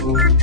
Ah!